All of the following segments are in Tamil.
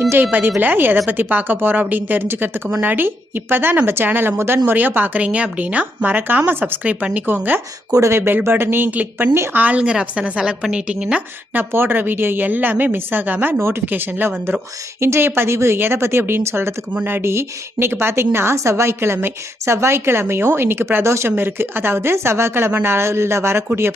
இன்றைய பதிவில் எதை பற்றி பார்க்க போகிறோம் அப்படின்னு தெரிஞ்சுக்கிறதுக்கு முன்னாடி இப்போ தான் நம்ம சேனலை முதன் முறையாக பார்க்குறீங்க அப்படின்னா மறக்காமல் சப்ஸ்கிரைப் பண்ணிக்கோங்க. கூடவே பெல் பட்டனையும் கிளிக் பண்ணி ஆளுங்கிற ஆப்ஷனை செலக்ட் பண்ணிட்டீங்கன்னா நான் போடுற வீடியோ எல்லாமே மிஸ் ஆகாமல் நோட்டிஃபிகேஷனில் வந்துடும் இன்றைய பதிவு எதை பற்றி அப்படின்னு சொல்கிறதுக்கு முன்னாடி இன்றைக்கி பார்த்தீங்கன்னா செவ்வாய்க்கிழமை. செவ்வாய்க்கிழமையும் இன்றைக்கி பிரதோஷம் இருக்குது அதாவது செவ்வாய்க்கிழமை நாளில் வரக்கூடிய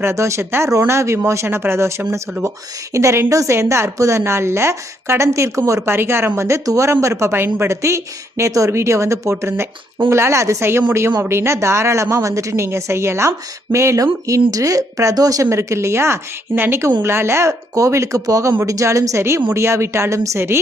பிரதோஷத்தை ரோண விமோசன பிரதோஷம்னு சொல்லுவோம். இந்த ரெண்டும் சேர்ந்து அற்புத நாளில் கடன் தீர்க்கும் ஒரு பரிகாரம் வந்து துவரம்பருப்பை பயன்படுத்தி நேற்று ஒரு வீடியோ வந்து போட்டிருந்தேன். உங்களால் அது செய்ய முடியும் அப்படின்னா தாராளமாக வந்துட்டு நீங்கள் செய்யலாம். மேலும் இன்று பிரதோஷம் இருக்கு இல்லையா? இந்த அன்னைக்கு உங்களால் கோவிலுக்கு போக முடிஞ்சாலும் சரி முடியாவிட்டாலும் சரி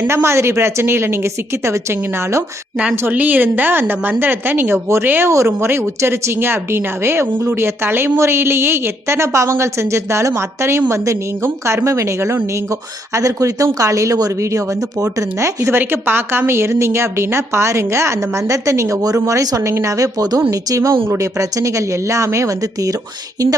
எந்த மாதிரி பிரச்சனையில் நீங்கள் சிக்கி தவிச்சிங்கனாலும் நான் சொல்லியிருந்த அந்த மந்திரத்தை நீங்கள் ஒரே ஒரு முறை உச்சரிச்சிங்க அப்படின்னாவே உங்களுடைய தலைமுறையிலேயே எத்தனை பாவங்கள் செஞ்சிருந்தாலும் அத்தனையும் வந்து நீங்கும் கர்ம வினைகளும் நீங்கும். அதற்குறித்தும் காலையில் ஒரு வீடியோ வந்து போட்டிருந்தேன். இது வரைக்கும் பார்க்காம இருந்தீங்க அப்படின்னா பாருங்க. அந்த மந்திரத்தை நீங்கள் ஒரு முறை சொன்னீங்கன்னாவே போதும். நிச்சயமாக உங்களுடைய பிரச்சனைகள் எல்லாமே வந்து தீரும். இந்த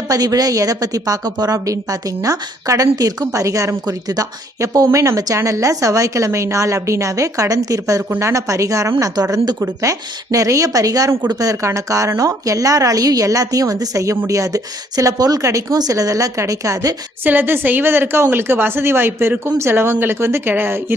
பதிவில் எதை பற்றி பார்க்க போகிறோம் அப்படின்னு பார்த்தீங்கன்னா கடன் தீர்க்கும் பரிகாரம் குறித்து தான் எப்போவுமே நம்ம சேனலில் செவ்வாய்க்கிழமை நாள் அப்படின்னாவே கடன் தீர்ப்பதற்குண்டான பரிகாரம் நான் தொடர்ந்து கொடுப்பேன். நிறைய பரிகாரம் கொடுப்பதற்கான காரணம் எல்லாராலையும் எல்லாத்தையும் வந்து செய்ய முடியாது. சில பொருள் கிடைக்கும் சிலதெல்லாம் கிடைக்காது. சிலது செய்வதற்கு அவங்களுக்கு வசதி வாய்ப்பு இருக்கும். சிலவங்களுக்கு வந்து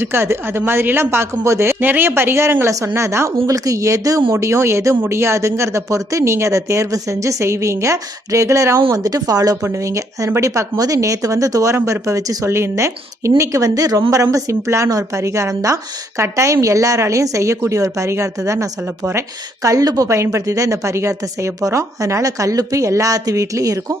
இருக்காது. அது மாதிரிலாம் பார்க்கும்போது நிறைய பரிகாரங்களை சொன்னாதான் உங்களுக்கு எது முடியும் எது முடியாதுங்கிறத பொறுத்து நீங்கள் அதை தேர்வு செஞ்சு செய்வீங்க. ரெகுலராகவும் வந்துட்டு ஃபாலோ பண்ணுவீங்க. அதன்படி பார்க்கும்போது நேற்று வந்து துவரம் பருப்பை வச்சு சொல்லியிருந்தேன். இன்னைக்கு வந்து ரொம்ப ரொம்ப சிம்பிளான ஒரு பரிகாரம் தான் கட்டாயம் எல்லாராலையும் செய்யக்கூடிய ஒரு பரிகாரத்தை தான் நான் சொல்ல போகிறேன் கல்லுப்பு பயன்படுத்தி தான் இந்த பரிகாரத்தை செய்ய போகிறோம் அதனால் கல்லுப்பு எல்லாத்து வீட்லேயும் இருக்கும்.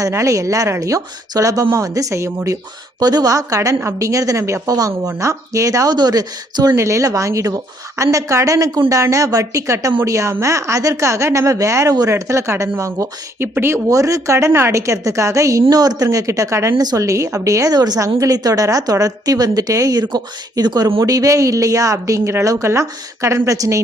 அதனால் எல்லாராலையும் சுலபமாக வந்து செய்ய முடியும். பொதுவாக கடன் அப்படிங்கிறத நம்ம எப்போ வாங்குவோம்னா ஏதாவது ஏதாவது ஒரு சூழ்நிலையில் வாங்கிடுவோம். அந்த கடனுக்கு உண்டான வட்டி கட்ட முடியாமல் அதற்காக நம்ம வேற ஒரு இடத்துல கடன் வாங்குவோம். இப்படி ஒரு கடன் அடைக்கிறதுக்காக இன்னொருத்தருங்க கிட்ட கடன் சொல்லி அப்படியே அது ஒரு சங்கிலி தொடராக தொடர்த்தி வந்துட்டே இருக்கும். இதுக்கு ஒரு முடிவே இல்லையா அப்படிங்கிற அளவுக்கெல்லாம் கடன் பிரச்சனை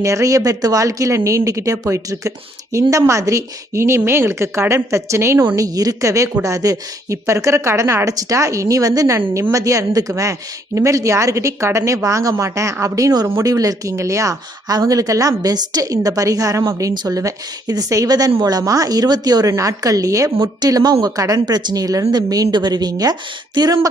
நிறைய பேர்த்து வாழ்க்கையில் நீண்டுக்கிட்டே போயிட்டுருக்கு. இந்த மாதிரி இனிமே எங்களுக்கு கடன் பிரச்சனைன்னு ஒன்று இருக்கவே கூடாது. இப்போ இருக்கிற கடனை அடைச்சிட்டா இனி வந்து நான் நிம்மதியாக இருந்துக்குவேன். இனிமேல் யாருக்கிட்டையும் கடன் வாங்க மாட்டேன் அப்படின்னு ஒரு முடிவில் இருக்கீங்க இல்லையா? அவங்களுக்கெல்லாம் பெஸ்ட்டு இந்த பரிகாரம் அப்படின்னு சொல்லுவேன். இது செய்வதன் மூலமாக இருபத்தி ஒரு நாட்கள்லேயே முற்றிலுமாக உங்கள் கடன் பிரச்சனையிலேருந்து மீண்டு வருவீங்க. திரும்ப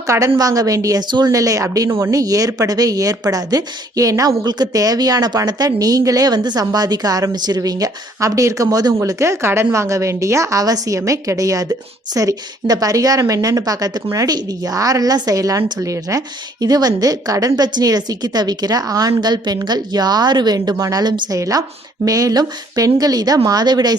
கடன் வாங்க வேண்டிய சூழ்நிலை அப்படின்னு ஒன்று ஏற்படவே ஏற்படாது. ஏன்னா உங்களுக்கு தேவையான பணத்தை நீங்களே வந்து சம்பாதிக்க ஆரம்பிச்சிருவீங்க. அப்படி இருக்கும்போது உங்களுக்கு கடன் வாங்க வேண்டிய அவசியமே கிடையாது. சரி இந்த பரிகாரம் என்னன்னு பார்க்கறதுக்கு முன்னாடி இது யாரெல்லாம் செய்யலாம்னு சொல்லிடுறேன். இது வந்து கடன் பிரச்சனை பிரச்சனையில் சிக்கி தவிக்கிற ஆண்கள் பெண்கள் யார் வேண்டுமானாலும் செய்யலாம். மேலும் பெண்கள் இதை மாதவிடாய்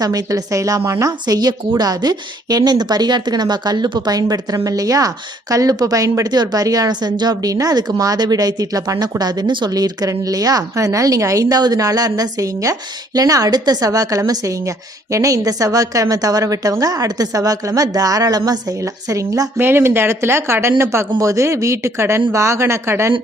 சமயத்தில் செய்யலாமான்னா செய்யக்கூடாது. ஏன்னா இந்த பரிகாரத்துக்கு நம்ம கல்லுப்பு பயன்படுத்துகிறோம் இல்லையா? கல்லுப்பு பயன்படுத்தி ஒரு பரிகாரம் செஞ்சோம் அப்படின்னா அதுக்கு மாதவிடாய் தீட்டில் பண்ணக்கூடாதுன்னு சொல்லியிருக்கிறேன் இல்லையா? அதனால் நீங்கள் ஐந்தாவது நாளாக இருந்தால் செய்யுங்க. இல்லைன்னா அடுத்த செவ்வாய்க்கிழமை செய்யுங்க. ஏன்னா இந்த செவ்வாய்க்கிழமை தவற விட்டவங்க அடுத்த செவ்வாய்க்கிழமை தாராளமாக செய்யலாம். சரிங்களா? மேலும் இந்த இடத்துல கடன்னு பார்க்கும்போது வீட்டு கடன் வாகன கடன்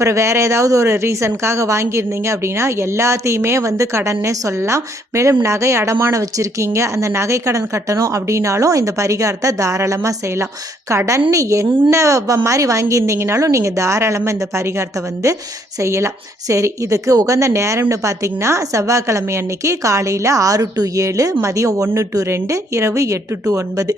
அப்புறம் வேற ஏதாவது ஒரு ரீசனுக்காக வாங்கியிருந்தீங்க அப்படின்னா எல்லாத்தையுமே வந்து கடன்னே சொல்லலாம். மேலும் நகை அடமானம் வச்சுருக்கீங்க. அந்த நகை கடன் கட்டணும் அப்படின்னாலும் இந்த பரிகாரத்தை தாராளமாக செய்யலாம். கடன் என்ன மாதிரி வாங்கியிருந்தீங்கனாலும் நீங்கள் தாராளமாக இந்த பரிகாரத்தை வந்து செய்யலாம். சரி இதுக்கு உகந்த நேரம்னு பார்த்தீங்கன்னா செவ்வாய்க்கிழமை அன்னைக்கு காலையில் ஆறு டு ஏழு மதியம் ஒன்று டு ரெண்டு இரவு எட்டு டு ஒன்பது.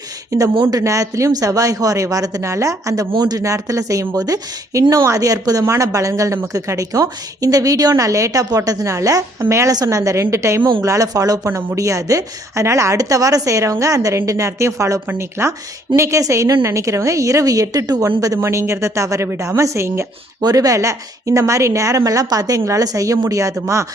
இந்த மூன்று நேரத்துலையும் செவ்வாய் ஹோரை வரதுனால அந்த மூன்று நேரத்தில் செய்யும்போது இன்னும் அதி அற்புதமான பலன்கள் நமக்கு கிடைக்கும். இந்த வீடியோ நான் லேட்டாக போட்டதுனால மேலே சொன்ன அந்த ரெண்டு டைமும் உங்களால் ஃபாலோ பண்ண முடியாது. அதனால் அடுத்த வாரம் செய்கிறவங்க அந்த ரெண்டு நேரத்தையும் ஃபாலோ பண்ணிக்கலாம். இன்றைக்கே செய்யணும்னு நினைக்கிறவங்க இரவு எட்டு டு ஒன்பது மணிங்கிறத தவற விடாமல் செய்யுங்க. ஒருவேளை இந்த மாதிரி நேரமெல்லாம் பார்த்து எங்களால் செய்ய முடியாதுமா?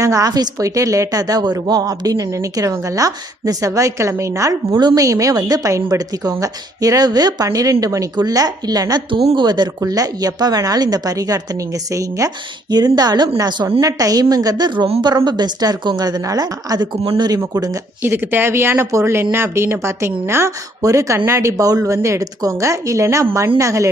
நாங்கள் ஆஃபீஸ் போயிட்டே லேட்டாக தான் வருவோம் அப்படின்னு நினைக்கிறவங்கெல்லாம் இந்த செவ்வாய்க்கிழமை நாள் முழுமையுமே வந்து பயன்படுத்திக்கோங்க. இரவு பன்னிரெண்டு மணிக்குள்ளே இல்லைன்னா தூங்குவதற்குள்ளே எப்போ வேணாலும் இந்த பரிகாரத்தை பரிகாரத்தை நீங்கள் செய்யுங்க. இருந்தாலும் நான் சொன்ன டைமுங்கிறது ரொம்ப ரொம்ப பெஸ்ட்டாக இருக்குங்கிறதுனால அதுக்கு முன்னுரிமை கொடுங்க. இதுக்கு தேவையான பொருள் என்ன அப்படின்னு பார்த்தீங்கன்னா ஒரு கண்ணாடி பவுல் வந்து எடுத்துக்கோங்க. இல்லைன்னா மண் அகல்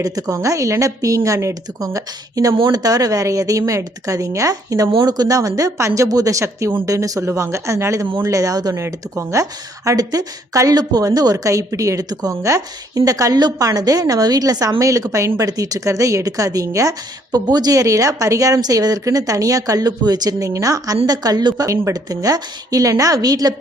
எடுத்துக்கோங்க. இல்லைன்னா பீங்கான் எடுத்துக்கோங்க. இந்த மூணு தவிர வேறு எதையுமே எடுத்துக்காதீங்க. இந்த மூணுக்கும் தான் வந்து பஞ்சபூத சக்தி உண்டுன்னு சொல்லுவாங்க. அதனால இந்த மூணில் ஏதாவது ஒன்று எடுத்துக்கோங்க. அடுத்து கல்லுப்பு வந்து ஒரு கைப்பிடி எடுத்துக்கோங்க. இந்த கல்லுப்பானது நம்ம வீட்டில் சமையலுக்கு பயன்படுத்திட்டு இருக்கிறத எடுக்காதீங்க. இப்போ பூஜை அறையில் பரிகாரம் செய்வதற்குன்னு தனியாக கல்லுப்பு வச்சுருந்தீங்கன்னா அந்த கல்லுப்பை பயன்படுத்துங்க. இல்லைன்னா வீட்டில்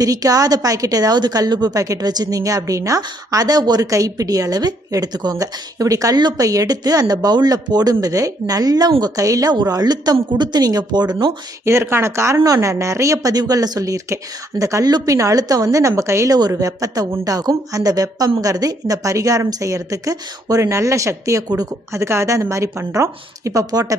பிரிக்காத பாக்கெட் ஏதாவது கல்லுப்பு பாக்கெட் வச்சுருந்தீங்க அப்படின்னா அதை ஒரு கைப்பிடி அளவு எடுத்துக்கோங்க. இப்படி கல்லுப்பை எடுத்து அந்த பவுலில் போடும்போது நல்லா உங்கள் கையில் ஒரு அழுத்தம் கொடுத்து நீங்கள் போடணும். இதற்கான காரணம் நான் நிறைய பதிவுகளில் சொல்லியிருக்கேன். அந்த கல்லுப்பின் அழுத்தம் வந்து நம்ம கையில் ஒரு வெப்பத்தை உண்டாகும் அந்த வெப்பம்ங்கிறது இந்த பரிகாரம் செய்கிறதுக்கு ஒரு நல்ல சக்தியை கொடுக்கும். அதுக்காக தான் அந்த மாதிரி பண்ணுறோம் இப்போ போட்ட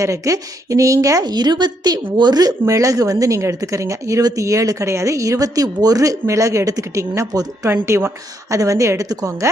பிறகு நீங்கள் இருபத்தி ஒரு மிளகு வந்து நீங்கள் எடுத்துக்கிறீங்க. இருபத்தி ஏழு கிடையாது. இருபத்தி ஒரு மிளகு எடுத்துக்கிட்டிங்கன்னா போதும். டுவெண்ட்டி ஒன் அது வந்து எடுத்துக்கோங்க.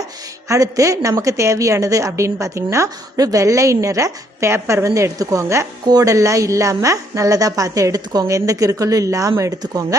அடுத்து நமக்கு தேவையானது அப்படின்னு பார்த்தீங்கன்னா ஒரு வெள்ளை நிற பேப்பர் வந்து எடுத்துக்கோங்க. கோடெல்லாம் இல்லாமல் நல்லதாக பார்த்து எடுத்துக்கோங்க. எந்த கிருக்கலும் இல்லாமல் எடுத்துக்கோங்க.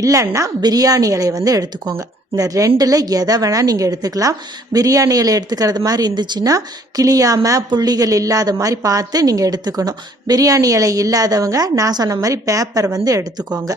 இல்லைன்னா பிரியாணி இலையை வந்து எடுத்துக்கோங்க. இந்த ரெண்டில் எதை வேணால் நீங்கள் எடுத்துக்கலாம். பிரியாணி இலை எடுத்துக்கிறது மாதிரி இருந்துச்சுன்னா கிளியாமல் புள்ளிகள் இல்லாத மாதிரி பார்த்து நீங்கள் எடுத்துக்கணும். பிரியாணி இலை இல்லாதவங்க நான் சொன்ன மாதிரி பேப்பர் வந்து எடுத்துக்கோங்க.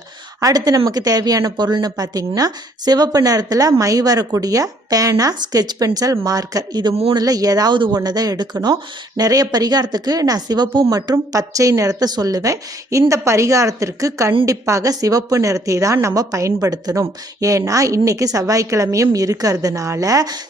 அடுத்து நமக்கு தேவையான பொருள்னு பார்த்தீங்கன்னா சிவப்பு நிறத்தில் மை வரக்கூடிய பேனா ஸ்கெட்ச் பென்சில் மார்க்கர் இது மூணில் ஏதாவது ஒன்று தான் எடுக்கணும். நிறைய பரிகாரத்துக்கு நான் சிவப்பு மற்றும் பச்சை நிறத்தை சொல்லுவேன். இந்த பரிகாரத்திற்கு கண்டிப்பாக சிவப்பு நிறத்தை தான் நம்ம பயன்படுத்தணும். ஏன்னா இன்னைக்கு செவ்வாய்க்கிழமையும் இருக்கிறதுனால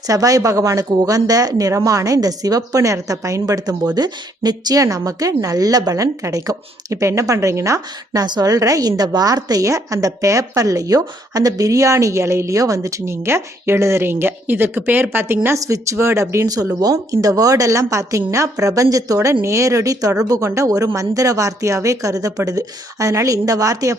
செவ்வாய் பகவானுக்கு உகந்த நிறமான இந்த சிவப்பு நிறத்தை பயன்படுத்தும் போது நிச்சயம் நமக்கு நல்ல பலன் கிடைக்கும். இப்போ என்ன பண்ணுறீங்கன்னா நான் சொல்கிற இந்த வார்த்தையை அந்த பேப்பர்லேயோ அந்த பிரியாணி இலையிலையோ வந்துட்டு நீங்கள் எழுதுறீங்க. இதற்கு பேர் பார்த்தீங்கன்னா ஸ்விட்ச் வேர்டு அப்படின்னு சொல்லுவோம். இந்த வேர்டெல்லாம் பார்த்தீங்கன்னா பிரபஞ்சத்தோட நேரடி தொடர்பு கொண்ட ஒரு மந்திர வார்த்தையாகவே கருதப்படுது. அதனால் இந்த வார்த்தையை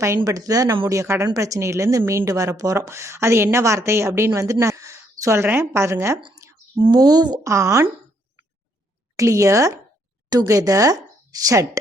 பயன்படுத்தி தான் நம்முடைய கடன் பிரச்சனையிலேருந்து மீண்டு வர போகிறோம் அது என்ன வார்த்தை அப்படின்னு வந்து நான் சொல்கிறேன் பாருங்கள் move on clear together shut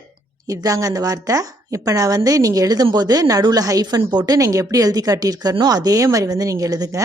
இதுதாங்க அந்த வார்த்தை. இப்போ நான் வந்து நீங்கள் எழுதும்போது நடுவில் ஹைஃபன் போட்டு நீங்கள் எப்படி எழுதி காட்டியிருக்கிறனோ அதே மாதிரி வந்து நீங்கள் எழுதுங்க.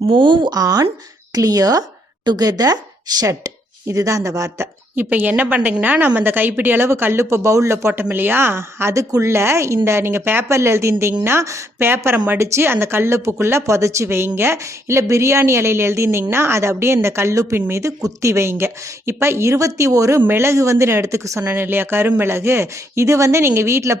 Move on clear together shut இதுதான் அந்த வார்த்தை. இப்போ என்ன பண்ணுறீங்கன்னா நம்ம அந்த கைப்பிடி அளவு கல் இப்போ பவுலில் போட்டோம் இல்லையா? அதுக்குள்ளே இந்த நீங்கள் பேப்பரில் எழுதியிருந்தீங்கன்னா பேப்பரை மடித்து அந்த கல்லுப்புக்குள்ளே புதைச்சி வைங்க. இல்லை பிரியாணி இலையில் எழுதியிருந்தீங்கன்னா அதை அப்படியே இந்த கல்லுப்பின் மீது குத்தி வைங்க. இப்போ இருபத்தி ஒரு மிளகு வந்து நான் எடுத்துக்க சொன்னேன் இல்லையா? கருமிளகு. இது வந்து நீங்கள் வீட்டில்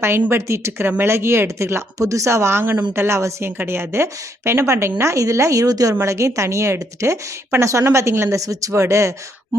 பயன்படுத்திட்டு இருக்கிற மிளகையே எடுத்துக்கலாம். புதுசாக வாங்கணும்ட்டெல்லாம் அவசியம் கிடையாது. இப்போ என்ன பண்ணுறீங்கன்னா இதில் இருபத்தி ஒரு மிளகையும் தனியாக எடுத்துகிட்டு இப்போ நான் சொன்ன பார்த்தீங்களா இந்த சுவிட்ச் word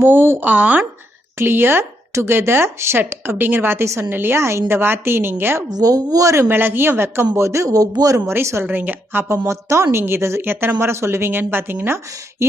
move on clear together shut அப்படிங்கிற வார்த்தை சொன்னேன் இல்லையா? இந்த வார்த்தையை நீங்கள் ஒவ்வொரு மிளகையும் வைக்கும்போது ஒவ்வொரு முறை சொல்கிறீங்க அப்போ மொத்தம் நீங்கள் இதை எத்தனை முறை சொல்லுவீங்கன்னு பார்த்தீங்கன்னா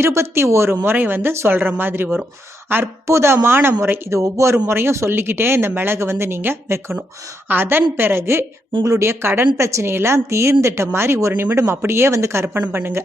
இருபத்தி ஒரு முறை வந்து சொல்கிற மாதிரி வரும். அற்புதமான முறை. இது ஒவ்வொரு முறையும் சொல்லிக்கிட்டே இந்த மிளகு வந்து நீங்கள் வைக்கணும். அதன் பிறகு உங்களுடைய கடன் பிரச்சனையெல்லாம் தீர்ந்துட்ட மாதிரி ஒரு நிமிடம் அப்படியே வந்து கற்பனை பண்ணுங்க.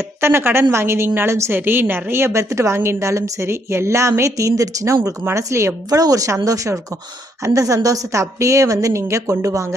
எத்தனை கடன் வாங்கியிருந்தீங்கனாலும் சரி நிறைய பேர்த்துட்டு வாங்கியிருந்தாலும் சரி எல்லாமே தீர்ந்துருச்சுன்னா உங்களுக்கு மனசில் எவ்வளோ ஒரு சந்தோஷம் இருக்கும். அந்த சந்தோஷத்தை அப்படியே வந்து நீங்கள் கொண்டு வாங்க.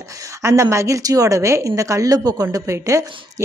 அந்த மகிழ்ச்சியோடவே இந்த கல்லுப்பு கொண்டு போயிட்டு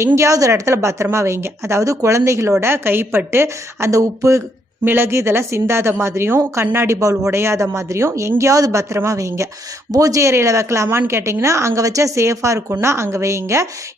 எங்கேயாவது ஒரு இடத்துல பத்திரமா வைங்க. அதாவது குழந்தைகளோட கைப்பட்டு அந்த உப்பு மிளகு இதெல்லாம் சிந்தாத மாதிரியும் கண்ணாடி பவுல் உடையாத மாதிரியும் எங்கேயாவது பத்திரமா வைங்க. பூஜை அறையில் வைக்கலாமான்னு கேட்டிங்கன்னா அங்கே வச்சா சேஃபாக இருக்கும்னா அங்கே வைங்க.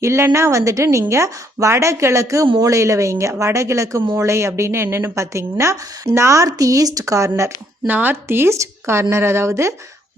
இல்லைன்னா வந்துட்டு நீங்கள் வடகிழக்கு மூலையில் வைங்க. வடகிழக்கு மூலை அப்படின்னு என்னென்னு பார்த்தீங்கன்னா north east corner north east corner அதாவது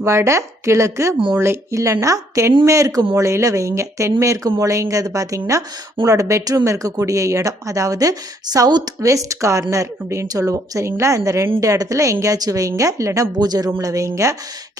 வட கிழக்கு மூலை. இல்லைன்னா தென்மேற்கு மூலையில் வைங்க. தென்மேற்கு மூலைங்கிறது பார்த்தீங்கன்னா உங்களோட பெட்ரூம் இருக்கக்கூடிய இடம். அதாவது சவுத் வெஸ்ட் கார்னர் அப்படின்னு சொல்லுவோம். சரிங்களா? இந்த ரெண்டு இடத்துல எங்கேயாச்சும் வைங்க. இல்லைன்னா பூஜை ரூமில் வைங்க.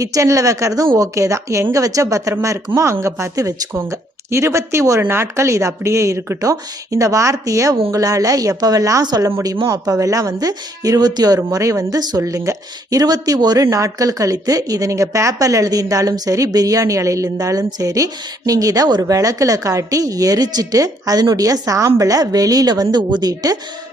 கிச்சனில் வைக்கிறதும் ஓகே தான். எங்கே வச்சா பத்திரமா இருக்குமோ அங்கே பார்த்து வச்சுக்கோங்க. இருபத்தி ஒரு நாட்கள் இது அப்படியே இருக்கட்டும். இந்த வார்த்தையை உங்களால் எப்போவெல்லாம் சொல்ல முடியுமோ அப்போவெல்லாம் வந்து இருபத்தி ஒரு முறை வந்து சொல்லுங்க. இருபத்தி ஒரு நாட்கள் கழித்து இதை நீங்கள் பேப்பரில் எழுதியிருந்தாலும் சரி பிரியாணி இலையில் இருந்தாலும் சரி நீங்கள் இதை ஒரு விளக்கில் காட்டி எரிச்சிட்டு அதனுடைய சாம்பலை வெளியில் வந்து ஊதிட்டு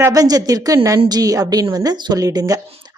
பிரபஞ்சத்திற்கு நன்றி அப்படின்னு வந்து சொல்லிடுங்க.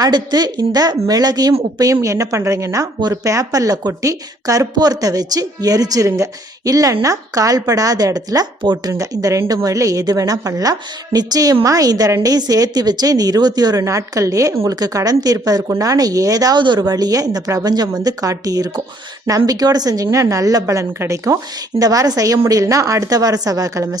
அடுத்து இந்த மிளகையும் உப்பையும் என்ன பண்ணுறீங்கன்னா ஒரு பேப்பரில் கொட்டி கற்பூரத்தை வச்சு எரிச்சிருங்க. இல்லைன்னா கால்படாத இடத்துல போட்டுருங்க. இந்த ரெண்டு முறையில் எது வேணால் பண்ணலாம். நிச்சயமாக இந்த ரெண்டையும் சேர்த்து வச்சு இந்த இருபத்தி ஒரு நாட்கள்லேயே உங்களுக்கு கடன் தீர்ப்பதற்குண்டான ஏதாவது ஒரு வழியை இந்த பிரபஞ்சம் வந்து காட்டியிருக்கும். நம்பிக்கையோடு செஞ்சிங்கன்னா நல்ல பலன் கிடைக்கும். இந்த வாரம் செய்ய முடியலன்னா அடுத்த வாரம் செவ்வாய்க்கிழமை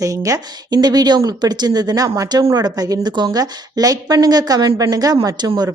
செய்யுங்க. இந்த வீடியோ உங்களுக்கு பிடிச்சிருந்ததுன்னா மற்றவங்களோட பகிர்ந்துக்கோங்க. லைக் பண்ணுங்கள் கமெண்ட் பண்ணுங்கள் மற்றும் ஒரு